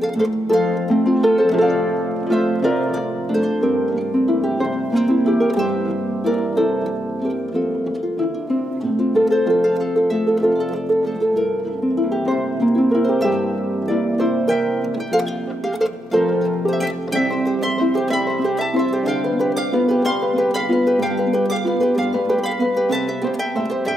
Música